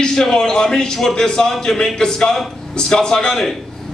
Ճիշտ է որ ամեն ինչ որ տեսանք եւ մենք կսկանք, սկացական է։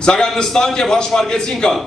Սակայն նստանք եւ հաշվարկեցինք կան։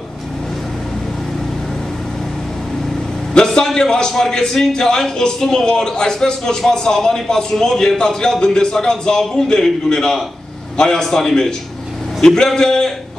Նստանք եւ հաշվարկեցինք, թե այն խոստումը, որ այսպես կոչված սահմանի պացումով ենթադրյալ դնդեսական զավգում դեղի ունենա Հայաստանի մեջ։ Իբրև թե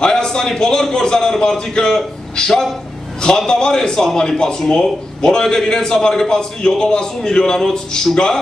Հայաստանի բոլոր գործարար մարդիկը շատ խանդավար են սահմանի պացումով, որովհետև իրենց համար կպացվի 70 միլիոնանոց շուգա,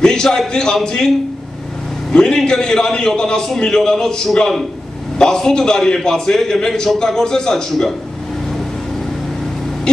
մինչ այդ անտին նույնինքն Իրանի 70 միլիոնանոց շուգան 18 տարի է բացել եւ մեկը չօգտագործեց այդ շուգան։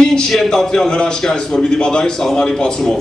Ինչ ենթադրյալ հրաշք է այսօր պիտի բադայի սահմանի պացումով։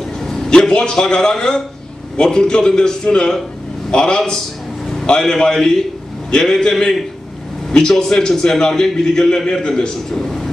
Եվ ոչ հագարակը, որ Թուրքիո տնտեսությունը առանց այլև այլի եւ եթե մենք միջոցներ չձեռնարկենք, պիտի գլե մեր տնտեսությունը։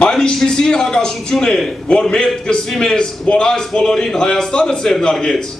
Այն ինչպիսի հագասություն է, որ մեր կսվի մեզ, որ այս բոլորին Հայաստանը ձեռնարկեց,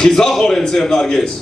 խիզախորեն ձեռնարկեց,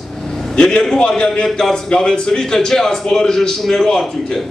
եւ երկու վարգյալի հետ գավեցվի, թե չէ այս բոլորը ժնշումներու արդյունք է։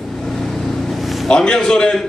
Անգերզորեն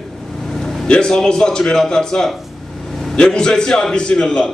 ես համոզված չվերադարձա եւ ուզեցի այդպեսին լալ։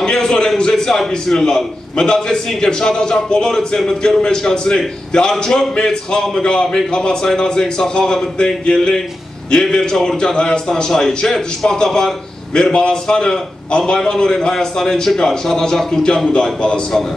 Անգերզորեն ուզեցի այդպեսին լալ մտածեցինք եւ շատ հաճախ բոլորը ձեր մտքերում մեջ կանցնեք, թե արդյոք մեծ խաղը գա, մենք համացայնացենք, սա խաղը մտնենք, ելենք եւ վերջավորության Հայաստան շահի, չէ, դժբախտաբար մեր բալասխանը անպայմանորեն Հայաստանեն չկար, շատ հաճախ Թուրքիան ուտա այդ բալասխանը։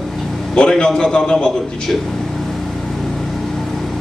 Որենք անդրադառնամ ադորքի չէ։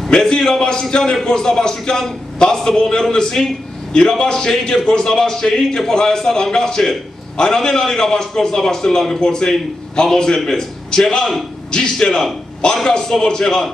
Մեծի իրավաշության եւ գործնաբաշխության 10 տվողներուն ասինք, իրավաշ չէինք եւ գործնաբաշ չէինք, երբ որ Հայաստան անկախ չէր։ Այնանել ան իրավաշտ գործնաբաշտելան կփորձեին համոզել մեզ։ Չեղան, ճիշտ ելան, բարգաստո որ չեղան։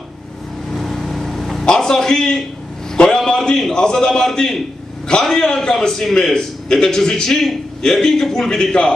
Արցախի գոյամարդին, ազատամարդին, քանի անգամ ասին մեզ, եթե չզիչին, երկինքը փուլ պիտի կա։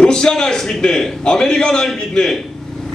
Ռուսիան այս պիտն է, Ամերիկան այն պիտն է։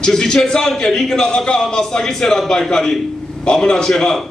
Չզիչեցանք եւ ինքը նախակա համաստագից էր այդ բայկարին։ Բամնա չեղան։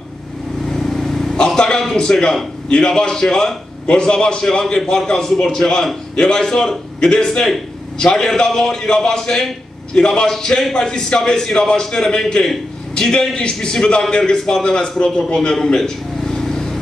Աղտական դուրս եկան, իրավաշ չեղան, գործավար շեղանք է պարկանսու որ չեղան և այսօր գտեսնեք շագերդավոր իրավաշ ենք, իրավաշ չենք, բայց իսկապես իրավաշները մենք ենք, գիտենք ինչպիսի վտանգներ գսպարնեն այս պրոտոկոլներում մեջ։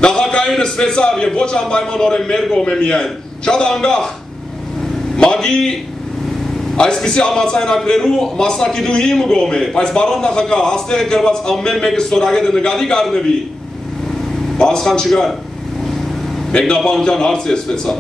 Նախակայինը սվեցավ և ոչ անպայմանորեն մեր գոմ է միայն, շատ անգախ մագի այսպիսի համացայնակներու մասնակիտուհի մը գոմ է, բայց բարոն նախակա հաստեղ է գրված ամեն մեկը ստորագետը նգալի կարնվի, բացխան չգար, Մեկնապանության հարց է սվեցա։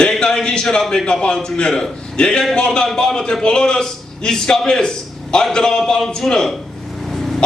Եկեք նայենք ինչ են այդ մեկնապանությունները։ Եկեք մորդան բամը թե բոլորս իսկապես այդ դրամապանությունը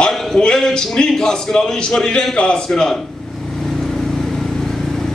այդ ուղերը չունինք հասկնալու ինչ որ իրեն կհասկնան։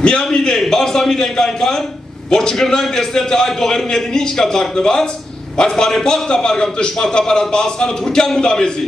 Միամիտ ենք, բարսամիտ ենք այնքան, որ չգրնանք տեսնել թե այդ դողերուն հետին ինչ կա թակնված, բայց բարեպախտապար կամ տշպարտապար այդ բասխանը Թուրքյան ուդամեզի։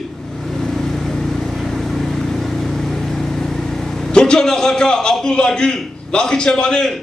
Թուրքիո նախագահ Աբդուլլա Գյուլ Նախիջևանեն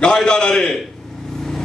գայդարարե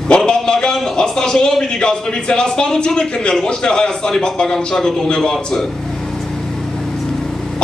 որ պատմական հաստաշողով պիտի գազմվի ցեղասպանությունը քննելու ոչ թե Հայաստանի պատմական մշակութողներու հարցը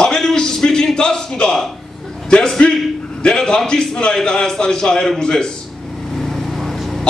ավելի ուշ սպիրկին տաս կուտա դեր սպիր դերդ հանկիստ մնա այդ Հայաստանի շահերը գուզես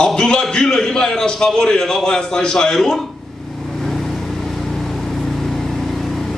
Աբդուլլա Գյուլը հիմա երաշխավոր է եղավ Հայաստանի շահերուն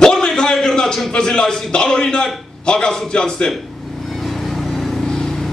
որ մեկ հայ գրնա չնպզիլ այսի դարորինակ հագասության ստեմ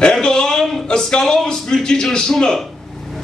Էրդողան ըսկալով սպյուրքի ջնշումը,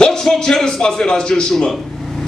ոչ ոք չեր սպասեր այս ջնշումը,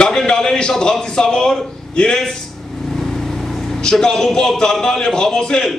գագնգալ էին շատ հանդիսավոր իրենց շկաղումպով դարնալ և համոզել,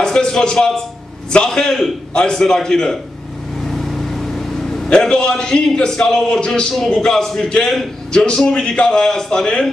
այսպես ոչված ձախել այս զրակիրը։ Էրդողան ինք ըսկալով որ ջնշումը գուկա սպյուրքեն, ջնշումը վիդիկար Հայաստանեն,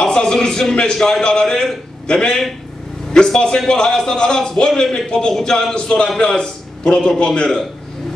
հարցազրություն մեջ կայդարարեր, դեմենք Կսպասենք, որ Հայաստան առանց որևէ մեկ փոփոխության ստորագրի այս պրոտոկոլները։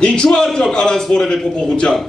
Ինչու արդյոք առանց որևէ փոփոխության։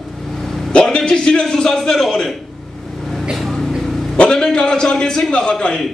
Որտեղ ճիշտ իրենց ուզածները ունեն։ Որտեղ մենք առաջարկեցինք նախագահին,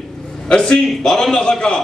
ասինք, բարոն նախագահ,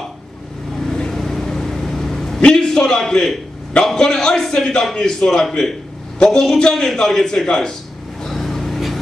մի ստորագրեք, կամ կոնե այս ծևի տակ մի ստորագրեք, փոփոխության են տարգեցեք այս։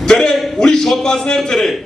Դրեք, ուրիշ հոտվածներ դրեք,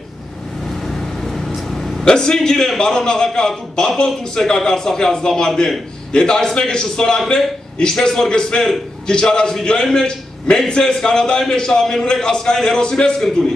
Լսինք իրեն, բարոն նախակա, դու բապով դուրս եկակ Արցախի ազդամարդեն։ Եթե այս մեկը շստորագրեք, ինչպես որ գսվեր քիչ առաջ վիդեոյի մեջ, մենք ցես Կանադայի մեջ շահամենուրեք ասկային հերոսի մեծ կընտունի։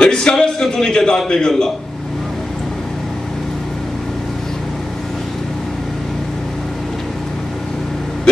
Եվ իսկապես կընտունի կետ այդ մեկը լա։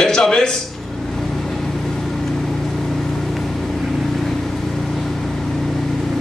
Վերջապես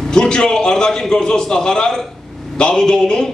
Թուրքիո արդակին գործոց նախարար Դավուդովլուն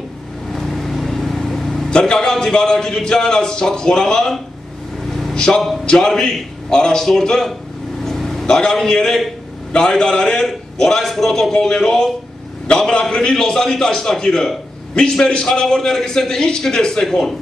թրկական դիվանագիտության այս շատ խորաման, շատ ջարմիկ առաջնորդը դագամին երեկ գահայդարարեր, որ այս պրոտոկոլներով գամրակրվի լոզանի տաշնակիրը, մինչ մեր իշխանավորները կսեն, թե ինչ կդեսնեք հոն։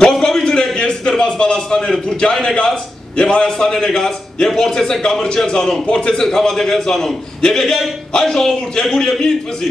Կովկովի դրեք ես դրված բալաստաները Թուրքիային եկած եւ Հայաստանին եկած եւ փորձեցեք կամրջել զանում, փորձեցեք համադեղել զանում։ Եվ եկեք այ ժողովուրդ եկուր եւ մի ընդվզի։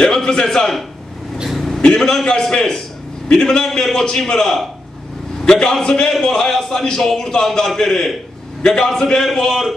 Եվ ընդվզեցան։ Մի մնանք այսպես, մի մնանք մեր ոչին վրա։ Գկարծվեր, որ Հայաստանի ժողովուրդը անդարբեր է։ Գկարծվեր, որ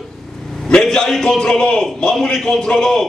մեդիայի կոնտրոլով, մամուլի կոնտրոլով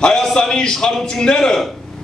Հայաստանի իշխանությունները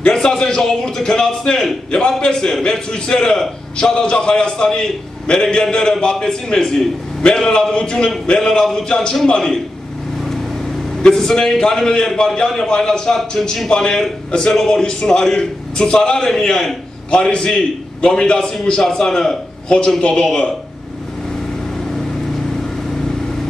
գրծած են ժողովուրդը քնացնել եւ այդպես էր մեր ցույցերը շատ աջախ Հայաստանի մեր ընկերները պատմեցին մեզի մեր լրատվությունը մեր լրատվության չն բանի գծցնեին քանի մը երկբարգյան եւ այլած շատ չնչին բաներ ասելով որ 50-100 ցուցարար է միայն Փարիզի Գոմիդասի մուշարցանը խոչըմ տոդողը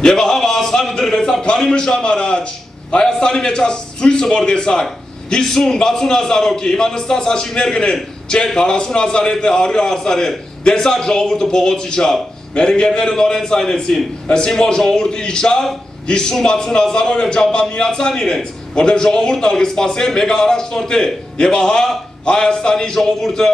Եվ ահա Վասխանը դրվեցավ քանի մը ժամ առաջ Հայաստանի մեջ աս ցույցը որ տեսակ 50-60 հազար հոգի, հիմա նստած հաշիվներ գնեն, չէ, 40 հազար հետ է, 100 հազար էր, դեսակ ժողովուրդը փողոցի չավ, մեր ընկերները նորեն ցայնեցին, ասին որ ժողովուրդը իջավ, 50-60 հազարով եւ ջամբա միացան իրենց, որտեղ ժողովուրդն ալ կսպասեր մեգա առաջնորդ է, եւ ահա Հայաստանի ժողովուրդը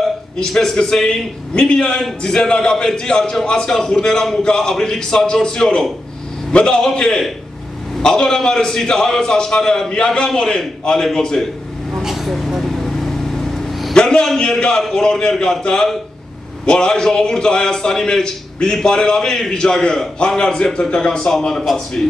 ինչպես կսեին միմիայն ձիզերնագապետի արջև ասկան խուրներան մուկա ապրիլի 24-ի օրով։ Մտահոգ է Ադորամարսիտը հայոց աշխարհը միագամորեն ալեգոց է։ Գերնան երկար օրորներ գարտալ, որ հայ ժողովուրդը Հայաստանի մեջ պիտի բարելավի իր վիճակը, հանգարց եւ թրկական սահմանը բացվի։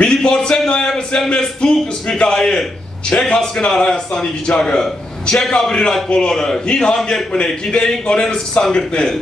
Պիտի փորձեն նաեւ ասել մեզ դուք սպիկայեր, չեք հասկնար Հայաստանի վիճակը, չեք ապրիր այդ բոլորը, հին հանգերք մնեք, գիտեինք նորենը սկսան գտնել։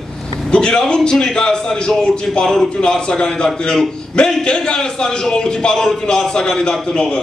Դուք իրավունք չունիք Հայաստանի ժողովրդին բարորությունը հարցականի դակտնելու։ Մենք ենք Հայաստանի ժողովրդի բարորությունը հարցականի դակտնողը։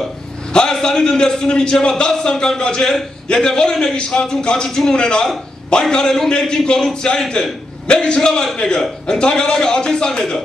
Հայաստանի տնտեսությունը մինչև 10 անգամ գաջեր, եթե որը մեկ իշխանություն քաչություն ունենար, բայկարելու ներքին կոռուպցիային թեմ։ Մեկը չլավ այդ մեկը, ընդհանրակը աջեսան է դա։